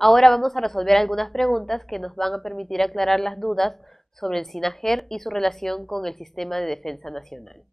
Ahora vamos a resolver algunas preguntas que nos van a permitir aclarar las dudas sobre el SINAGER y su relación con el Sistema de Defensa Nacional.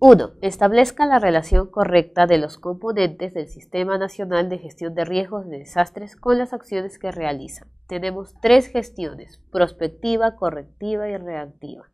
1. Establezca la relación correcta de los componentes del Sistema Nacional de Gestión de Riesgos de Desastres con las acciones que realiza. Tenemos tres gestiones, prospectiva, correctiva y reactiva,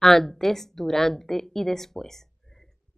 antes, durante y después.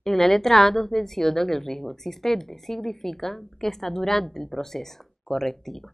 En la letra A nos mencionan el riesgo existente, significa que está durante el proceso correctivo.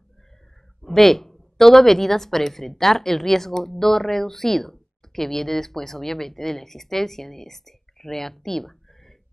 B. Toma medidas para enfrentar el riesgo no reducido, que viene después obviamente de la existencia de este, reactiva.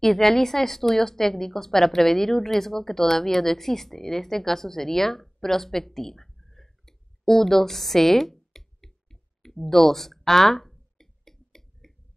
Y realiza estudios técnicos para prevenir un riesgo que todavía no existe. En este caso sería prospectiva. 1C, 2A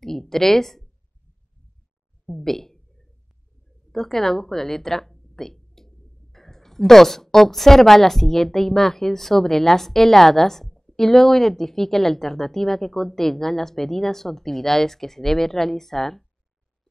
y 3B. Nos quedamos con la letra 2. Observa la siguiente imagen sobre las heladas y luego identifique la alternativa que contenga las medidas o actividades que se deben realizar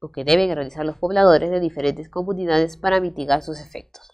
o que deben realizar los pobladores de diferentes comunidades para mitigar sus efectos.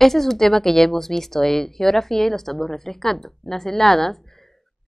Este es un tema que ya hemos visto en geografía y lo estamos refrescando. Las heladas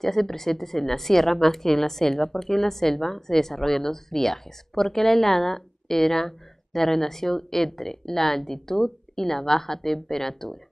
se hacen presentes en la sierra más que en la selva, porque en la selva se desarrollan los friajes, porque la helada era la relación entre la altitud y la baja temperatura.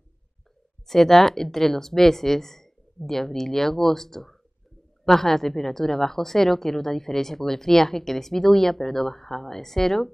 Se da entre los meses de abril y agosto. Baja la temperatura bajo cero, que era una diferencia con el friaje que disminuía pero no bajaba de cero.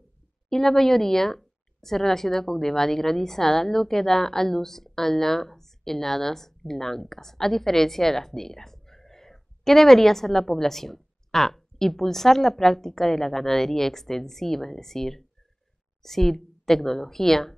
Y la mayoría se relaciona con nevada y granizada, lo que da a luz a las heladas blancas, a diferencia de las negras. ¿Qué debería hacer la población? A. Impulsar la práctica de la ganadería extensiva, es decir, sin tecnología,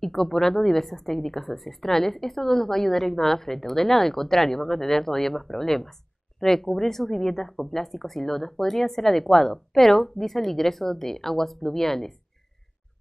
incorporando diversas técnicas ancestrales, esto no nos va a ayudar en nada frente a una helada, al contrario, van a tener todavía más problemas. Recubrir sus viviendas con plásticos y lonas podría ser adecuado, pero dice el ingreso de aguas pluviales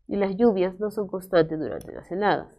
y las lluvias no son constantes durante las heladas.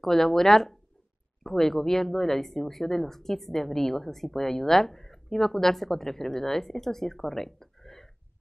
Colaborar con el gobierno en la distribución de los kits de abrigos, así puede ayudar, y vacunarse contra enfermedades, esto sí es correcto.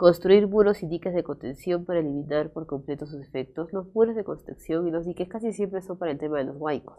Construir muros y diques de contención para eliminar por completo sus efectos. Los muros de construcción y los diques casi siempre son para el tema de los huaicos.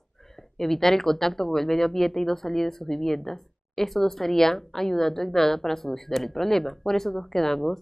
Evitar el contacto con el medio ambiente y no salir de sus viviendas. Esto no estaría ayudando en nada para solucionar el problema. Por eso nos quedamos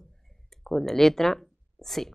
con la letra C.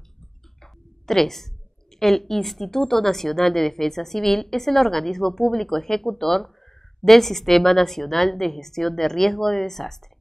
3. El Instituto Nacional de Defensa Civil es el organismo público ejecutor del Sistema Nacional de Gestión de Riesgo de Desastre.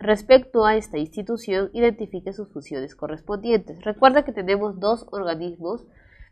Respecto a esta institución, identifique sus funciones correspondientes. Recuerda que tenemos dos organismos,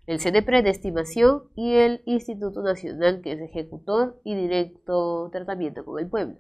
el CNPRE de estimación y el Instituto Nacional, que es ejecutor y directo tratamiento con el pueblo.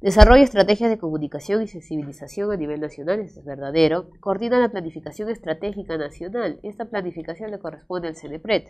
Desarrolla estrategias de comunicación y sensibilización a nivel nacional, esto es verdadero. Coordina la planificación estratégica nacional. Esta planificación le corresponde al CNPRED.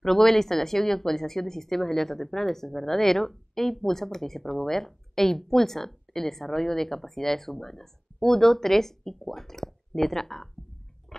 Promueve la instalación y actualización de sistemas de alerta temprana, esto es verdadero. E impulsa, porque dice promover, e impulsa el desarrollo de capacidades humanas. 1, 3 y 4. Letra A.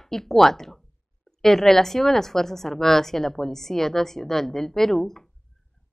Y 4. En relación a las Fuerzas Armadas y a la Policía Nacional del Perú,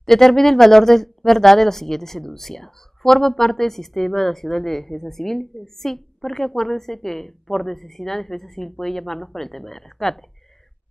determina el valor de verdad de los siguientes enunciados. ¿Forma parte del Sistema Nacional de Defensa Civil? Sí, porque acuérdense que por necesidad Defensa Civil puede llamarnos para el tema de rescate.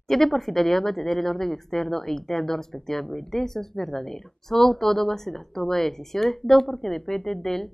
Tiene por finalidad mantener el orden externo e interno respectivamente, eso es verdadero. Son autónomas en la toma de decisiones, no porque dependen del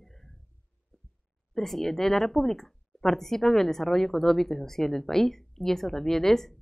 presidente de la República. Participan en el desarrollo económico y social del país, y eso también es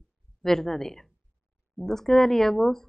verdadero. Nos quedaríamos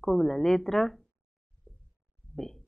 con la letra B.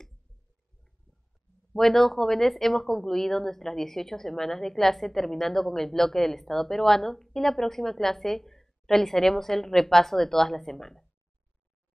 Bueno, jóvenes, hemos concluido nuestras 18 semanas de clase terminando con el bloque del Estado peruano y la próxima clase realizaremos el repaso de todas las semanas.